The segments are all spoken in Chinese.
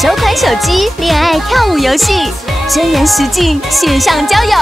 首款手机恋爱、跳舞游戏，真人实境，线上交友，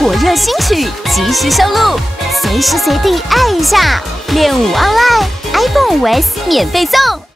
火热新曲，及时收录，随时随地爱一下，练舞 online，iPhone 5S 免费送。